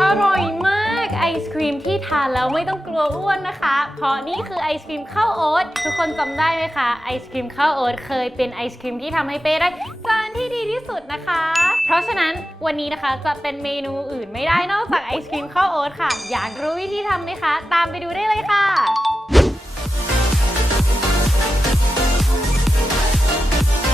อร่อยมากไอศครีมที่ทานแล้วไม่ต้องกลัวอ้วนนะคะ เพราะนี่คือไอศครีมข้าวโอ๊ตทุกคนจำได้ไหมคะไอศครีมข้าวโอ๊ตเคยเป็นไอศครีมที่ทำให้เป้ได้จานที่ดีที่สุดนะคะ เพราะฉะนั้นวันนี้นะคะจะเป็นเมนูอื่นไม่ได้นอกจากไอศครีมข้าวโอ๊ตค่ะ อยากรู้วิธีทำไหมคะ ตามไปดูได้เลยค่ะ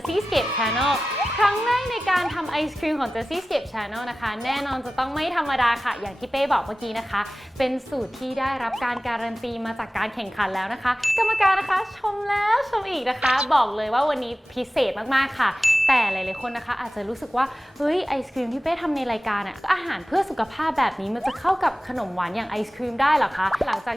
Jessie Scape Channel ครั้งแรกในการทำไอศครีมของ Jessie Scape Channel นะคะ แน่นอนจะต้องไม่ธรรมดาค่ะ อย่างที่เป้บอกเมื่อกี้นะคะ เป็นสูตรที่ได้รับการการันตีมาจากการแข่งขันแล้วนะคะ กรรมการนะคะชมแล้วชมอีกนะคะ บอกเลยว่าวันนี้พิเศษมากๆค่ะ แต่หลายๆคนนะคะ อาจจะรู้สึกว่าเฮ้ยไอศครีมที่เป้ทำในรายการอะอาหารเพื่อสุขภาพแบบนี้มันจะเข้ากับขนมหวานอย่างไอศครีมได้หรอคะ หลังจาก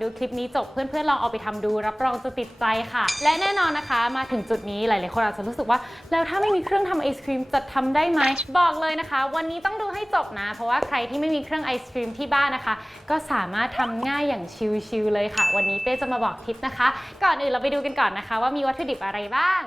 ดูคลิปนี้จบเพื่อนๆลองเอาไปทำดูรับรองจะติดใจค่ะ และแน่นอนนะคะมาถึงจุดนี้หลายๆคนอาจจะรู้สึกว่า แล้วถ้าไม่มีเครื่องทำไอศครีมจะทำได้ไหมบอกเลยนะคะ วันนี้ต้องดูให้จบนะ เพราะว่าใครที่ไม่มีเครื่องไอศครีมที่บ้านนะคะ ก็สามารถทำง่ายอย่างชิลๆเลยค่ะ วันนี้เป้จะมาบอกทิปนะคะ ก่อนอื่นเราไปดูกันก่อนนะคะ ว่ามีวัตถุดิบอะไรบ้าง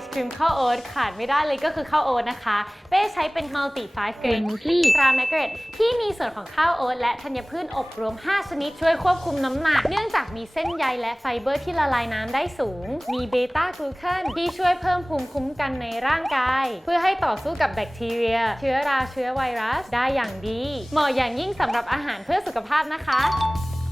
ศครีมข้าวโอ๊ตขาดไม่ได้เลยก็คือข้าวโอ๊ตนะคะ เป้ใช้เป็น multi 5 grain muesli ตราแมกเกรดที่มีส่วนของข้าวโอ๊ตและธัญพืชอบรวม 5 ชนิดช่วยควบคุมน้ำหนัก เนื่องจากมีเส้นใยและไฟเบอร์ที่ละลายน้ำได้สูง มีเบต้ากลูแคนที่ช่วยเพิ่มภูมิคุ้มกันในร่างกาย เพื่อให้ต่อสู้กับแบคทีเรีย เชื้อราเชื้อไวรัสได้อย่างดี เหมาะอย่างยิ่งสำหรับอาหารเพื่อสุขภาพนะคะ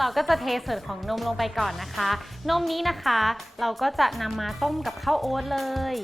เราก็จะเทส่วนของนมลงไปก่อนนะคะ นมนี้นะคะ เราก็จะนำมาต้มกับข้าวโอ๊ตเลย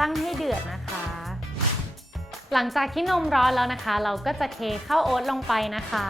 ตั้งให้เดือดนะคะ หลังจากที่นมร้อนแล้วนะคะ เราก็จะเทข้าวโอ๊ตลงไปนะคะ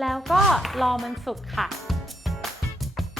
แล้วก็รอมันสุกค่ะ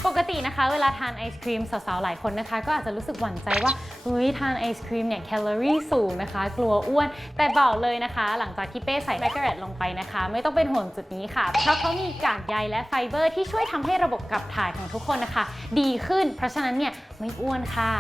ปกตินะคะ เวลาทานไอศครีมสาวๆหลายคนนะคะ ก็อาจจะรู้สึกหวั่นใจว่าเฮ้ยทานไอศครีมเนี่ยแคลอรี่สูงนะคะ กลัวอ้วน แต่บอกเลยนะคะ หลังจากที่เป้ใส่แมกกาเรตลงไปนะคะ ไม่ต้องเป็นห่วงจุดนี้ค่ะ เพราะเขามีกากใยและไฟเบอร์ที่ช่วยทำให้ระบบขับถ่ายของทุกคนนะคะ ดีขึ้น เพราะฉะนั้นเนี่ยไม่อ้วนค่ะ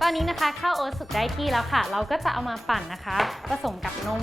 ตอนนี้นะคะข้าวโอ๊ตสุกได้ที่แล้วค่ะ เราก็จะเอามาปั่นนะคะ ผสมกับนม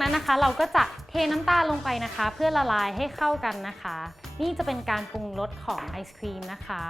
นั้นนะคะเราก็จะเทน้ำตาลลงไปนะคะ เพื่อละลายให้เข้ากันนะคะ นี่จะเป็นการปรุงรสของไอศครีมนะคะ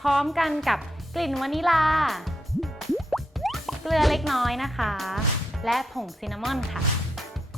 พร้อมกันกับกลิ่นวานิลา เกลือเล็กน้อยนะคะ และผงซินนามอนค่ะ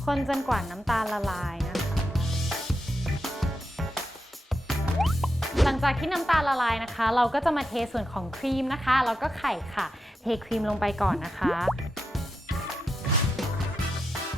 คนจนกว่าน้ำตาลละลายนะคะ หลังจากที่น้ำตาลละลายนะคะ เราก็จะมาเทส่วนของครีมนะคะแล้วก็ไข่ค่ะ เทครีมลงไปก่อนนะคะ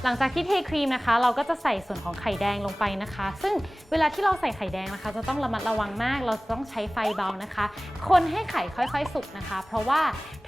หลังจากที่เทครีมนะคะ เราก็จะใส่ส่วนของไข่แดงลงไปนะคะ ซึ่งเวลาที่เราใส่ไข่แดงนะคะ จะต้องระมัดระวังมาก เราจะต้องใช้ไฟเบานะคะ คนให้ไข่ค่อยๆ สุกนะคะ เพราะว่า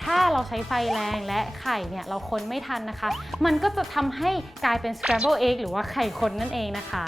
ถ้าเราใช้ไฟแรงและไข่เนี่ยเราคนไม่ทันนะคะ มันก็จะทำให้กลายเป็น scramble egg หรือว่าไข่คนนั่นเองนะคะ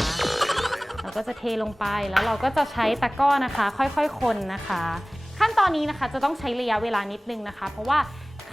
เราก็จะเทลงไปแล้วเราก็จะใช้ตะกร้อนะคะ ค่อยๆ คนนะคะ ขั้นตอนนี้นะคะจะต้องใช้ระยะเวลานิดนึงนะคะ เพราะว่า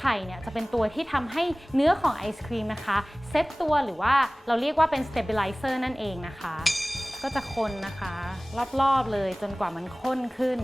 ไข่เนี่ยจะเป็นตัวที่ทำให้เนื้อของไอศครีมนะคะเซตตัวหรือว่าเราเรียกว่าเป็น stabilizer นั่นเองนะคะ ก็จะคนนะคะ รอบๆเลยจนกว่ามันข้นขึ้น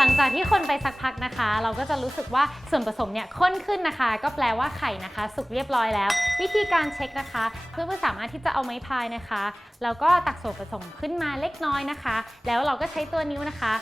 หลังจากที่คนไปสักพักนะคะ เราก็จะรู้สึกว่าส่วนผสมเนี่ยข้นขึ้นนะคะ ก็แปลว่าไข่นะคะ สุกเรียบร้อยแล้ว วิธีการเช็คนะคะ เพื่อนๆสามารถที่จะเอาไม้พายนะคะแล้วก็ตักส่วนผสมขึ้นมาเล็กน้อยนะคะ แล้วเราก็ใช้ตัวนิ้วนะคะ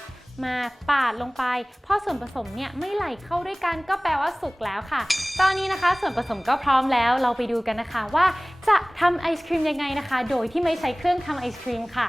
มาปาดลงไปพอส่วนผสมเนี่ยไม่ไหลเข้าด้วยกันก็แปลว่าสุกแล้วค่ะ ตอนนี้นะคะส่วนผสมก็พร้อมแล้วเราไปดูกันนะคะว่าจะทำไอศครีมยังไงนะคะ โดยที่ไม่ใช้เครื่องทำไอศครีมค่ะ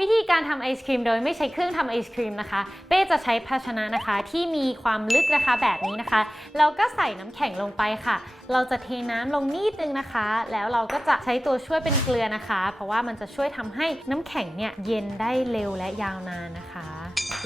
วิธีการทำไอศครีมโดยไม่ใช้เครื่องทำไอศครีมนะคะ เป้จะใช้ภาชนะนะคะ ที่มีความลึกนะคะแบบนี้นะคะแล้วก็ใส่น้ำแข็งลงไปค่ะ เราจะเทน้ำลงนิดนึงนะคะ แล้วเราก็จะใช้ตัวช่วยเป็นเกลือนะคะ เพราะว่ามันจะช่วยทำให้น้ำแข็งเนี่ยเย็นได้เร็วและยาวนานนะคะ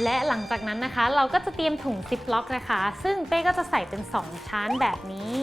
และหลังจากนั้นนะคะ เราก็จะเตรียมถุงซิปล็อกนะคะ ซึ่งเป้ก็จะใส่เป็น 2 ชั้นแบบนี้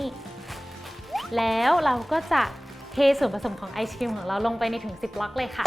แล้วเราก็จะเทส่วนผสมของไอศครีมของเราลงไปในถุงซิปล็อกเลยค่ะ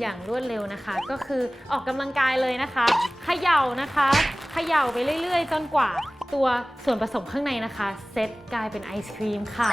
อย่างรวดเร็วนะคะ ก็คือออกกำลังกายเลยนะคะเขย่านะคะเขย่าไปเรื่อย ๆ จนกว่าตัวส่วนผสมข้างในนะคะเซตกลายเป็นไอศครีมค่ะ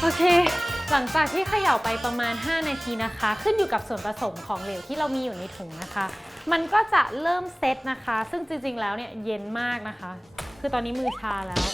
โอเค หลังจากที่เขย่าไปประมาณ 5 นาทีนะคะ ขึ้นอยู่กับส่วนผสมของเหลวที่เรามีอยู่ในถุงนะคะ มันก็จะเริ่มเซตนะคะ ซึ่งจริงๆแล้วเนี่ยเย็นมากนะคะ คือตอนนี้มือชาแล้ว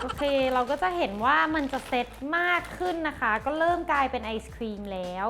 โอเคเราก็จะเห็นว่ามันจะเซ็ตมากขึ้นนะคะ ก็เริ่มกลายเป็นไอศครีมแล้ว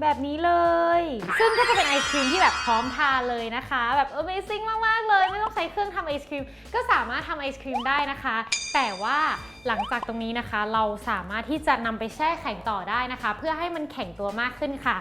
แบบนี้เลย ซึ่งก็จะเป็นไอศครีมที่แบบพร้อมทานเลยนะคะ แบบ Amazing มาก ๆ เลย ไม่ต้องใช้เครื่องทำไอศครีม ก็สามารถทำไอศครีมได้นะคะ แต่ว่าหลังจากตรงนี้นะคะ เราสามารถที่จะนำไปแช่แข็งต่อได้นะคะ เพื่อให้มันแข็งตัวมากขึ้นค่ะ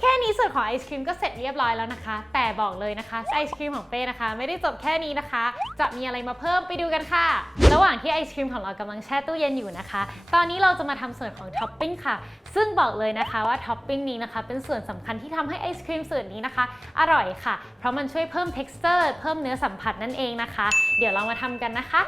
แค่นี้ส่วนของไอศครีมก็เสร็จเรียบร้อยแล้วนะคะ แต่บอกเลยนะคะไอศครีมของเป้นะคะ ไม่ได้จบแค่นี้นะคะ จะมีอะไรมาเพิ่มไปดูกันค่ะ ระหว่างที่ไอศครีมของเรากำลังแช่ตู้เย็นอยู่นะคะ ตอนนี้เราจะมาทำส่วนของท็อปปิ้งค่ะ ซึ่งบอกเลยนะคะว่าท็อปปิ้งนี้นะคะ เป็นส่วนสำคัญที่ทำให้ไอศครีมส่วนนี้นะคะ อร่อยค่ะ เพราะมันช่วยเพิ่ม texture เพิ่มเนื้อสัมผัสนั่นเองนะคะ เดี๋ยวเรามาทำกันนะคะ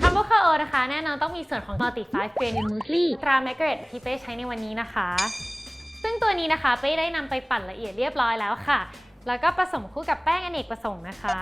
คาร์โบคาโอนะคะ แน่นอนต้องมีส่วนของ multi 5 grain muesli ตรา m a r g a r e t ที่เป้ใช้ในวันนี้นะคะ ซึ่งตัวนี้นะคะเป้ได้นำไปปั่นละเอียดเรียบร้อยแล้วค่ะ แล้วก็ผสมคู่กับแป้งอเนกประสงค์นะคะ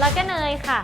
แล้วก็เนยค่ะ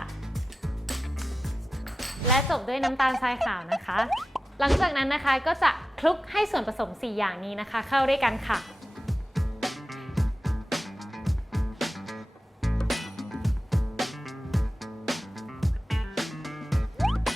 และจบด้วยน้ำตาลทรายขาวนะคะ หลังจากนั้นนะคะก็จะคลุกให้ส่วนผสม 4 อย่างนี้นะคะ เข้าด้วยกันค่ะ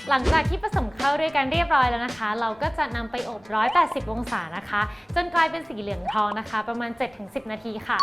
หลังจากที่ผสมเข้าด้วยกันเรียบร้อยแล้วนะคะ เราก็จะนำไปอบ 180 องศานะคะ จนกลายเป็นสีเหลืองทองนะคะ ประมาณ 7-10 นาทีค่ะ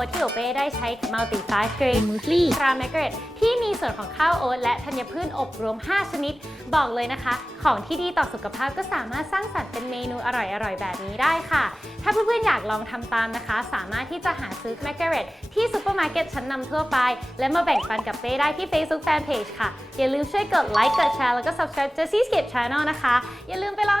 ตรข้าวโอ๊ตที่โอเป้ได้ใช้ Multi 5 Grain Muesli ตรา m a r g a r e t ที่มีส่วนของข้าวโอ๊ตและธัญพืชอบรวม 5 ชนิด บอกเลยนะคะ ของที่ดีต่อสุขภาพก็สามารถสร้างสรรค์เป็นเมนูอร่อยๆ แบบนี้ได้ค่ะ ถ้าเพื่อนๆอยากลองทำตามนะคะ สามารถที่จะหาซื้อ m a r g a r e t ที่ซูเปอร์มาร์เก็ตชั้นนำทั่วไป และมาแบ่งปันกับเป้ได้ที่ Facebook Fanpage ค่ะ อย่าลืมช่วยกดไลค์กดแชร์แล้วก็ subscribe Jessie Skip Channel นะคะ อย่าลืมไปลอง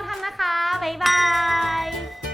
ทำนะคะ บ๊ายบาย